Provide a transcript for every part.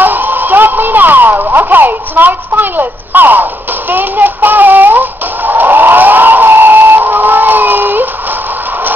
Don't stop me now. Okay, tonight's finalists are Finn Farrell, Ryan Reese,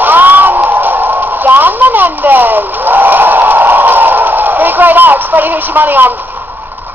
and Dan Menendez. Three great acts. Freddie, who's your money on?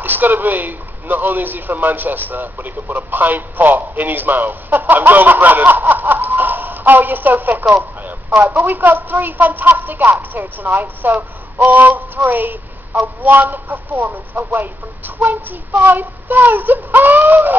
It's got to be, not only is he from Manchester, but he can put a pint pot in his mouth. I'm going with Brennan. oh, you're so fickle. I am. All right, but we've got three fantastic acts here tonight, so all three are one performance away from twenty-five thousand pounds.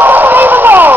Unbelievable!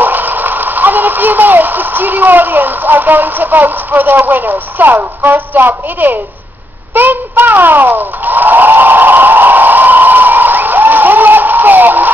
And in a few minutes, the studio audience are going to vote for their winner. So, first up, it is Finn Farrell. Good luck, Finn.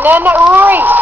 Brennan Reese.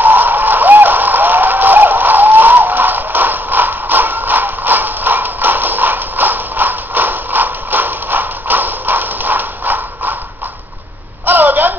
Hello again.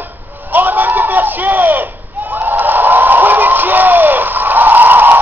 All the men give me a cheer. Women cheer.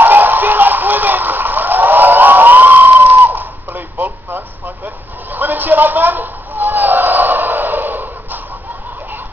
Men cheer like women. Believable. Women cheer like men.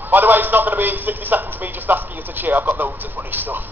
By the way, it's not going to be 60 seconds of me just asking you to cheer. I've got loads of funny stuff.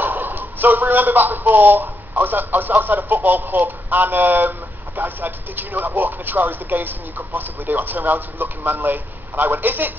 So if you remember back before, I was, at, I was outside a football pub and um, a guy said, did you know that walking a chihuahua is the gayest thing you could possibly do? I turned around to him looking manly and I went, is it?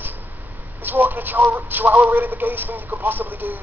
Is walking a chihuahua, chihuahua really the gayest thing you could possibly do?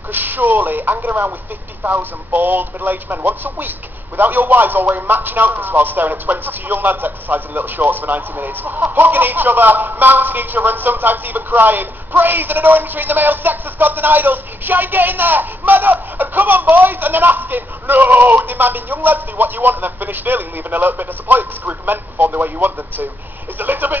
Because surely hanging around with 50,000 bald middle-aged men once a week without your wives all wearing matching outfits while staring at 22 young lads exercising in little shorts for 90 minutes, hugging each other, mounting each other and sometimes even crying, praise and adoring between the male sex as gods and idols, I get in there, man up, and come on boys, and then asking, no, demanding young lads do what you want and then finish kneeling, leaving a little bit disappointed because group of men perform the way you want them to. It's a little bit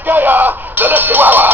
gayer than a chihuahua.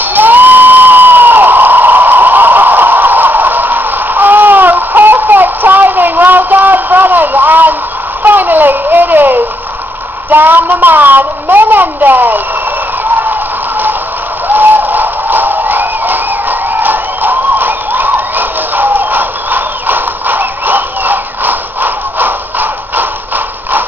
Oh, perfect timing. Well done, Brennan. And finally, it is Dan the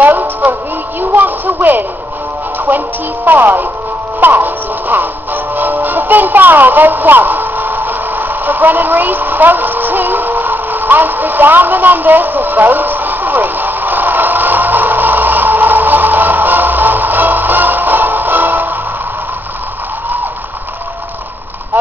vote for who you want to win £25,000? For Finn Farrell, vote 1. For Brennan Reese, vote 2. And for Dan Menendez, vote 3.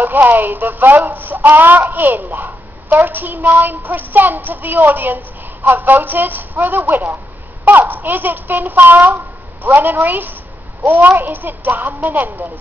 Okay, the votes are in. 39% of the audience have voted for the winner. But is it Finn Farrell, Brennan Reese, or is it Dan Menendez?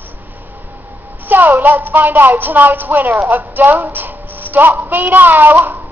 So let's find out tonight's winner of Don't Stop Me Now.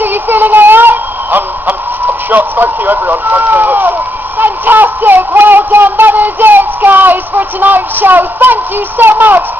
Are you feeling alright? I'm, I'm, I'm shocked. Thank you, everyone. Thank you very much. Oh, fantastic! Well done. That is it, guys, for tonight's show. Thank you so much